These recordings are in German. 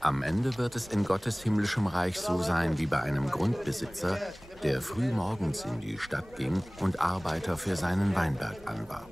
Am Ende wird es in Gottes himmlischem Reich so sein wie bei einem Grundbesitzer, der früh morgens in die Stadt ging und Arbeiter für seinen Weinberg anwarb.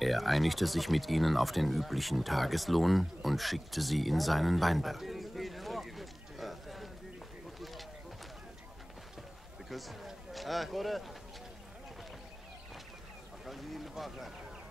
Er einigte sich mit ihnen auf den üblichen Tageslohn und schickte sie in seinen Weinberg.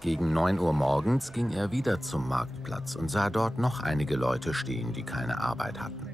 Gegen 9 Uhr morgens ging er wieder zum Marktplatz und sah dort noch einige Leute stehen, die keine Arbeit hatten.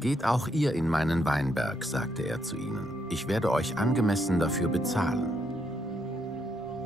Geht auch ihr in meinen Weinberg, sagte er zu ihnen. Ich werde euch angemessen dafür bezahlen.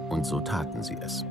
Und so taten sie es.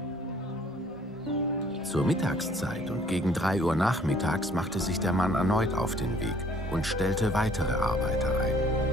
Zur Mittagszeit und gegen 3 Uhr nachmittags machte sich der Mann erneut auf den Weg und stellte weitere Arbeiter ein.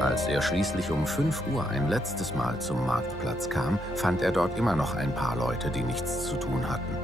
Als er schließlich um 5 Uhr ein letztes Mal zum Marktplatz kam, fand er dort immer noch ein paar Leute, die nichts zu tun hatten.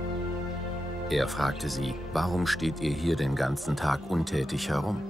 Er fragte sie, warum steht ihr hier den ganzen Tag untätig herum?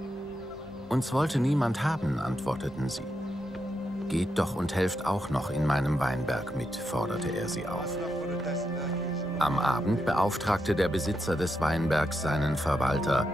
Uns wollte niemand haben, antworteten sie. Geht doch und helft auch noch in meinem Weinberg mit, forderte er sie auf. Am Abend beauftragte der Besitzer des Weinbergs seinen Verwalter,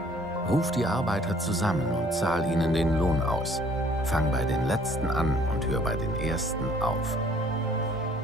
ruf die Arbeiter zusammen und zahl ihnen den Lohn aus. Fang bei den Letzten an und hör bei den Ersten auf.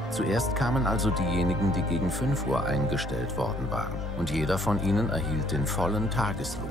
Zuerst kamen also diejenigen, die gegen 5 Uhr eingestellt worden waren, und jeder von ihnen erhielt den vollen Tageslohn.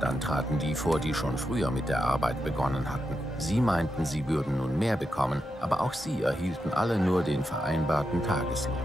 Dann traten die vor, die schon früher mit der Arbeit begonnen hatten. Sie meinten, sie würden nun mehr bekommen, aber auch sie erhielten alle nur den vereinbarten Tageslohn.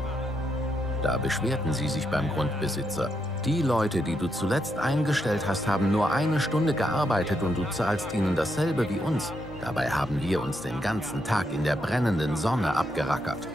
Da beschwerten sie sich beim Grundbesitzer. Die Leute, die du zuletzt eingestellt hast, haben nur eine Stunde gearbeitet und du zahlst ihnen dasselbe wie uns. Dabei haben wir uns den ganzen Tag in der brennenden Sonne abgerackert.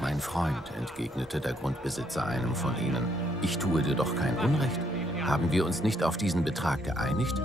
Mein Freund, entgegnete der Grundbesitzer einem von ihnen, ich tue dir doch kein Unrecht. Haben wir uns nicht auf diesen Betrag geeinigt?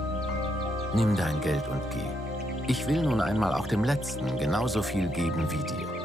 Nimm dein Geld und geh. Ich will nun einmal auch dem Letzten genauso viel geben wie dir.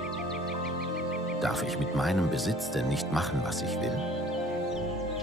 Darf ich mit meinem Besitz denn nicht machen, was ich will?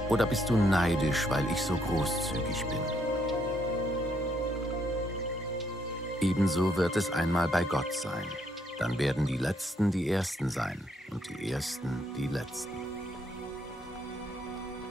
Oder bist du neidisch, weil ich so großzügig bin? Ebenso wird es einmal bei Gott sein. Dann werden die Letzten die Ersten sein und die Ersten die Letzten.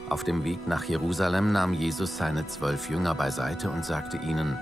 Auf dem Weg nach Jerusalem nahm Jesus seine zwölf Jünger beiseite und sagte ihnen,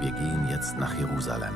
wir gehen jetzt nach Jerusalem.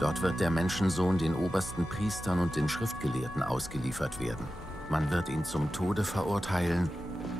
Dort wird der Menschensohn den obersten Priestern und den Schriftgelehrten ausgeliefert werden. Man wird ihn zum Tode verurteilen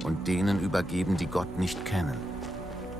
und denen übergeben, die Gott nicht kennen.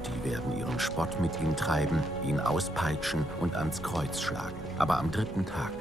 Die werden ihren Spott mit ihm treiben, ihn auspeitschen und ans Kreuz schlagen. Aber am dritten Tag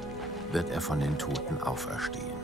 wird er von den Toten auferstehen.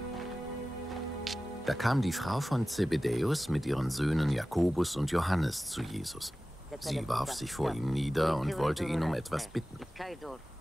Da kam die Frau von Zebedäus mit ihren Söhnen Jakobus und Johannes zu Jesus. Sie warf sich vor ihm nieder und wollte ihn um etwas bitten.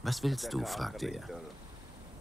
Was willst du? fragte er.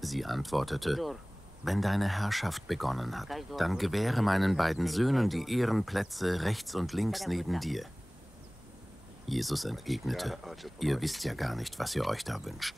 Sie antwortete, wenn deine Herrschaft begonnen hat, dann gewähre meinen beiden Söhnen die Ehrenplätze rechts und links neben dir. Jesus entgegnete, ihr wisst ja gar nicht, was ihr euch da wünscht,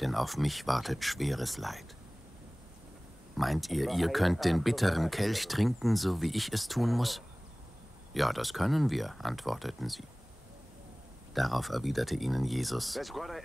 denn auf mich wartet schweres Leid. Meint ihr, ihr könnt den bitteren Kelch trinken, so wie ich es tun muss? Ja, das können wir, antworteten sie. Darauf erwiderte ihnen Jesus,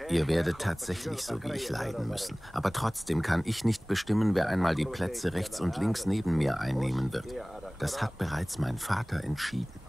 ihr werdet tatsächlich so wie ich leiden müssen, aber trotzdem kann ich nicht bestimmen, wer einmal die Plätze rechts und links neben mir einnehmen wird. Das hat bereits mein Vater entschieden.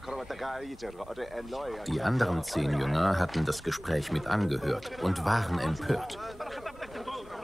Die anderen zehn Jünger hatten das Gespräch mit angehört und waren empört.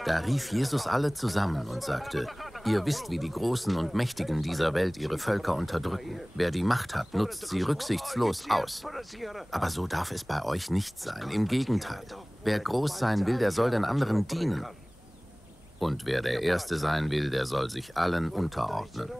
Da rief Jesus alle zusammen und sagte, Ihr wisst, wie die Großen und Mächtigen dieser Welt ihre Völker unterdrücken. Wer die Macht hat, nutzt sie rücksichtslos aus. Aber so darf es bei euch nicht sein. Im Gegenteil. Wer groß sein will, der soll den anderen dienen. Und wer der Erste sein will, der soll sich allen unterordnen.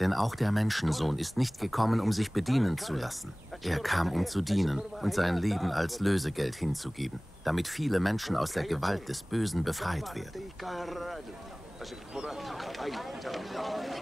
Denn auch der Menschensohn ist nicht gekommen, um sich bedienen zu lassen. Er kam, um zu dienen und sein Leben als Lösegeld hinzugeben, damit viele Menschen aus der Gewalt des Bösen befreit werden.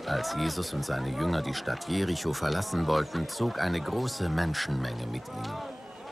Als Jesus und seine Jünger die Stadt Jericho verlassen wollten, zog eine große Menschenmenge mit ihnen.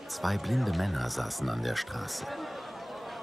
Zwei blinde Männer saßen an der Straße.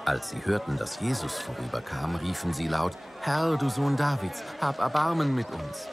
Als sie hörten, dass Jesus vorüberkam, riefen sie laut, Herr, du Sohn Davids, hab Erbarmen mit uns.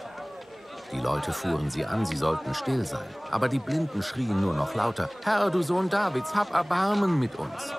Die Leute fuhren sie an, sie sollten still sein. Aber die Blinden schrien nur noch lauter, Herr, du Sohn Davids, hab Erbarmen mit uns.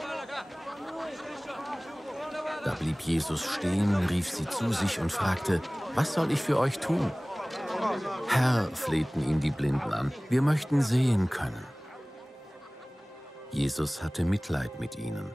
Da blieb Jesus stehen, rief sie zu sich und fragte, was soll ich für euch tun? Herr, flehten ihn die Blinden an, wir möchten sehen können. Jesus hatte Mitleid mit ihnen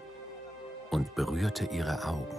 und berührte ihre Augen.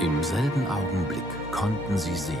Im selben Augenblick konnten sie sehen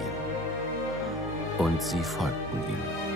und sie folgten ihm.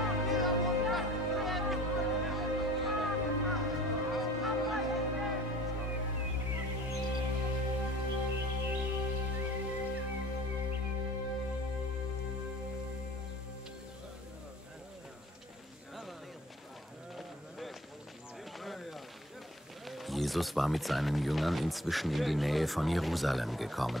Jesus war mit seinen Jüngern inzwischen in die Nähe von Jerusalem gekommen.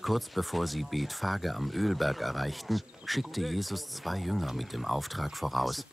Kurz bevor sie Bethphage am Ölberg erreichten, schickte Jesus zwei Jünger mit dem Auftrag voraus.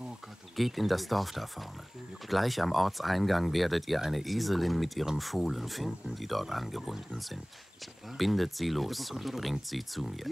Geht in das Dorf da vorne. Gleich am Ortseingang werdet ihr eine Eselin mit ihrem Fohlen finden, die dort angebunden sind. Bindet sie los und bringt sie zu mir.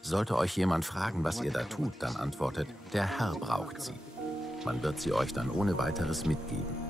Sollte euch jemand fragen, was ihr da tut, dann antwortet, der Herr braucht sie. Man wird sie euch dann ohne weiteres mitgeben.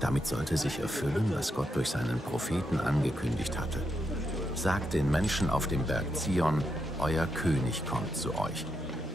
Damit sollte sich erfüllen, was Gott durch seinen Propheten angekündigt hatte. Sagt den Menschen auf dem Berg Zion, euer König kommt zu euch.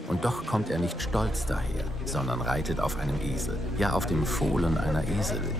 Und doch kommt er nicht stolz daher, sondern reitet auf einem Esel, ja auf dem Fohlen einer Eselin.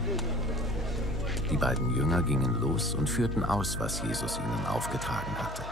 Die beiden Jünger gingen los und führten aus, was Jesus ihnen aufgetragen hatte.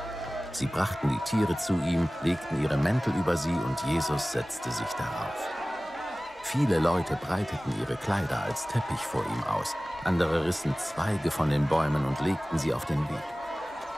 Sie brachten die Tiere zu ihm, legten ihre Mäntel über sie und Jesus setzte sich darauf. Viele Leute breiteten ihre Kleider als Teppich vor ihm aus. Andere rissen Zweige von den Bäumen und legten sie auf den Weg.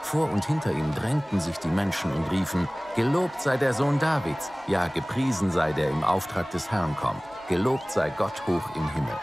Vor und hinter ihm drängten sich die Menschen und riefen, Gelobt sei der Sohn Davids, ja, gepriesen sei der im Auftrag des Herrn kommt, gelobt sei Gott hoch im Himmel.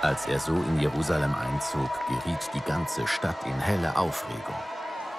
Als er so in Jerusalem einzog, geriet die ganze Stadt in helle Aufregung.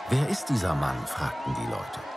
Wer ist dieser Mann? fragten die Leute.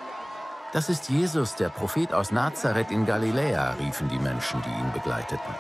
Das ist Jesus, der Prophet aus Nazareth in Galiläa, riefen die Menschen, die ihn begleiteten.